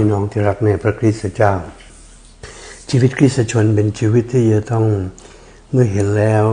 พี่น้องที่รักในพระคริสต์เจ้า ชีวิตคริสตชนเป็นชีวิตที่จะต้องเมื่อเห็นแล้ว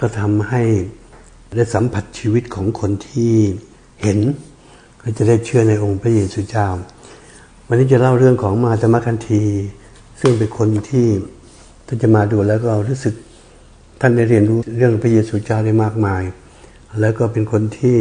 ก็ทำให้ได้สัมผัสชีวิตของคนที่เห็น ก็จะได้เชื่อในองค์พระเยซูเจ้า วันนี้จะเล่าเรื่องของมาตมคันธี ซึ่งเป็นคนที่ท่านจะมาดูแล้วก็รู้สึกท่านได้เรียนรู้เรื่องพระเยซูเจ้าได้มากมาย แล้วก็เป็นคนที่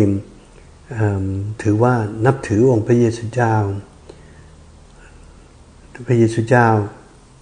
ถือว่านับถือองค์พระเยซูเจ้า พระเยซูเจ้า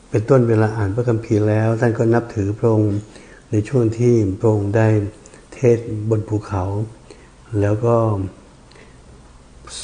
เป็นต้นเวลาอ่านพระคัมภีร์แล้ว ท่านก็นับถือพระองค์ในช่วงที่พระองค์ได้เทศบนภูเขา แล้วก็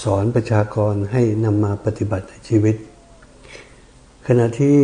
สอนประชากรให้นำมาปฏิบัติในชีวิต ขณะที่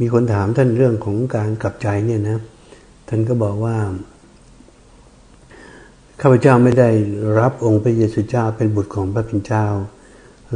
มีคนถามท่านเรื่องของการกลับใจเนี่ยนะ ท่านก็บอกว่าข้าพเจ้าไม่ได้รับองค์พระเยซูเจ้าเป็นบุตรของพระพินเจ้า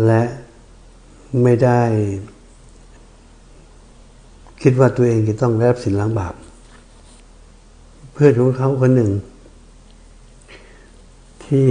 และไม่ได้ คิดว่าตัวเองจะต้องรับสินล้างบาป เพื่อนของเขาคนหนึ่ง ที่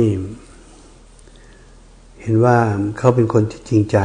เห็นว่าเขาเป็นคนที่จริงใจ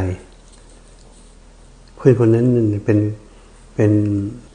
เพื่อนคนนั้นเป็นเป็น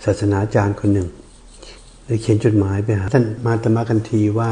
ศาสนาจารย์คนหนึ่งได้เขียนจดหมายไปหาท่านมาตมกันทีว่า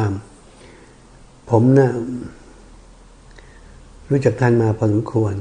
ผมนะ่ะรู้จักท่านมาพอสมควร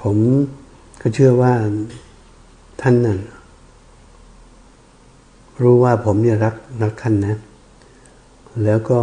ผมก็เชื่อว่า ท่านน่ะรู้ว่าผมเนี่ยรักรักท่านนะ แล้วก็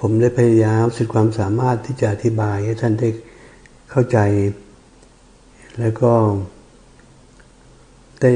ผมได้พยายามสุดความสามารถที่จะอธิบายให้ท่านได้เข้าใจ แล้วก็ได้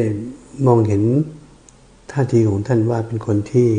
มองเห็นท่าทีของท่านว่าเป็นคนที่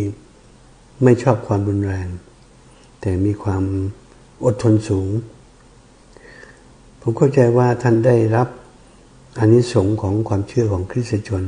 ไม่ชอบความรุนแรง แต่มีความอดทนสูง ผมเข้าใจว่าท่านได้รับ อานิสงส์ของความเชื่อของคริสตชน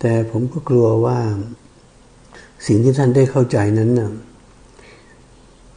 แต่ผมก็กลัวว่าสิ่งที่ท่านได้เข้าใจนั้นนะ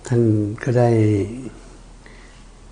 ท่านก็ได้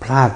พลาด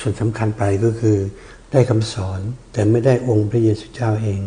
ส่วนสำคัญไปก็คือได้คำสอนแต่ไม่ได้องค์พระเยซูเจ้าเอง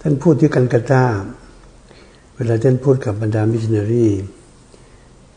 ท่านพูดที่กันกระตาเวลาท่านพูดกับบรรดามิชชันนารี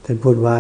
ท่านพูดว่า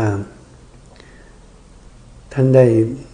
ท่านได้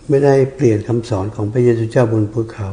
ไม่ได้เปลี่ยนคำสอนของพระเยซูเจ้าบนภูเขา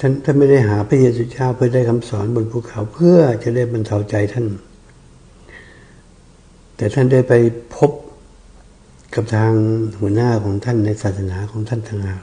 ท่านท่านไม่ได้หาพระเยซูเจ้าเพื่อได้คำสอนบนภูเขาเพื่อจะได้บรรเทาใจท่าน แต่ท่านได้ไปพบกับทางหัวหน้าของท่านในศาสนาของท่านทางหาก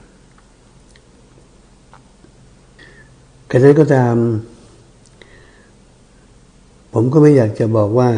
กระนั้นก็ตาม ผมก็ไม่อยากจะบอกว่า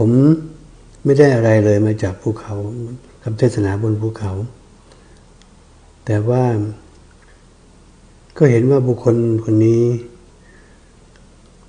ผมไม่ได้อะไรเลยมาจากภูเขาคำเทศนาบนภูเขา แต่ว่า ก็เห็นว่าบุคคลคนนี้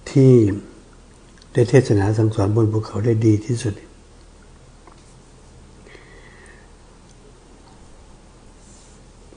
ที่ได้เทศนาสั่งสอนบนภูเขาได้ดีที่สุด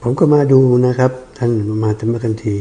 ผมก็มาดูนะครับ ท่านมาธรรมกันที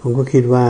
ผมก็คิดว่า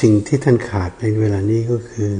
สิ่งที่ท่านขาดในเวลานี้ก็คือ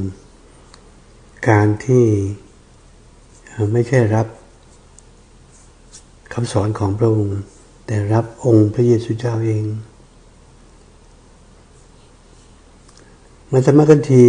การที่ไม่ใช่รับคำสอนของพระองค์ แต่รับองค์พระเยซูเจ้าเองมาธรรมกันที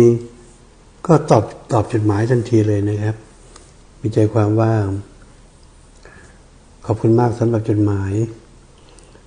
ก็ตอบตอบจดหมายทันทีเลยนะครับ มีใจความว่า ขอบคุณมากสำหรับจดหมาย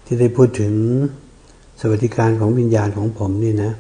ที่ได้พูดถึงสวัสดิการของวิญญาณของผมนี่นะ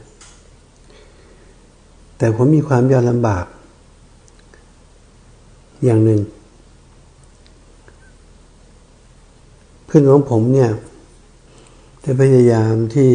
แต่ผมมีความยากลำบาก อย่างหนึ่ง เพื่อนของผมเนี่ยได้พยายามที่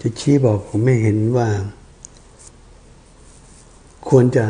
จะชี้บอกผมไม่เห็นว่า ควรจะ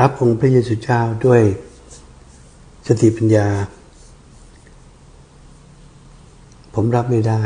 รับองค์พระเยซูเจ้าด้วยสติปัญญา ผมรับไม่ได้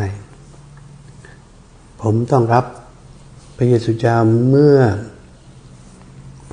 ผมต้องรับพระเยซูเจ้าเมื่อ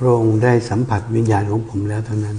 ระองค์ได้สัมผัสวิญญาณของผมแล้วเท่านั้น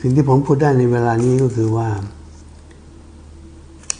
สิ่งที่ผมพูดได้ในเวลานี้ก็คือว่า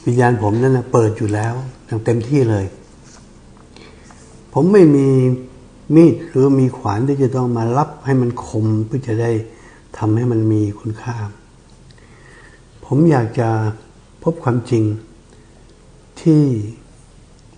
วิญญาณผมนั้นนะเปิดอยู่แล้วอย่างเต็มที่เลย ผมไม่มีมีดหรือมีขวานที่จะต้องมารับให้มันคมเพื่อจะได้ทำให้มันมีคุณค่า ผมอยากจะพบความจริงที่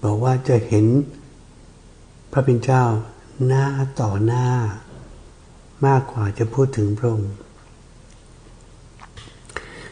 บอกว่าจะเห็นพระเป็นเจ้าหน้าต่อหน้ามากกว่าจะพูดถึงพระองค์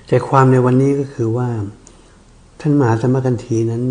ใจความในวันนี้ก็คือว่า ท่านมหาสมกันทีนั้น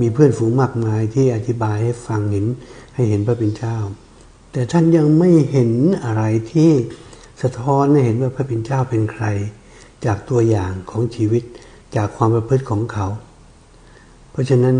มีเพื่อนฝูงมากมายที่อธิบายให้ฟังเห็นให้เห็นพระเป็นเจ้า แต่ท่านยังไม่เห็นอะไรที่สะท้อนให้เห็นว่าพระเป็นเจ้าเป็นใคร จากตัวอย่างของชีวิตจากความประพฤติของเขา เพราะฉะนั้น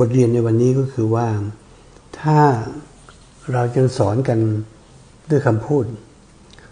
บทเรียนในวันนี้ก็คือว่าถ้าเราจะสอนกันด้วยคำพูด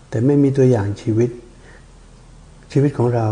แต่ไม่มีตัวอย่างชีวิต ชีวิตของเรา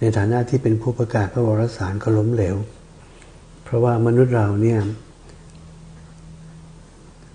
ในฐานะที่เป็นผู้ประกาศพระวรสารก็ล้มเหลว เพราะว่ามนุษย์เราเนี่ย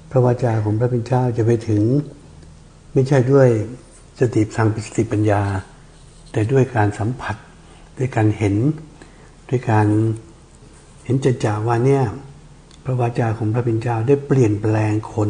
พระวาจาของพระเป็นเจ้าจะไปถึงไม่ใช่ด้วยสติทางสติปัญญา แต่ด้วยการสัมผัส ด้วยการเห็น ด้วยการ เห็นจะจ่าว่าเนี่ยพระวาจาของพระเป็นเจ้าได้เปลี่ยนแปลงคน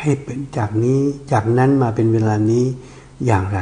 ให้เป็นจากนี้จากนั้นมาเป็นเวลานี้อย่างไร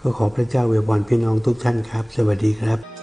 ก็ขอพระเจ้าเวบอนพี่น้องทุกท่านครับ สวัสดีครับ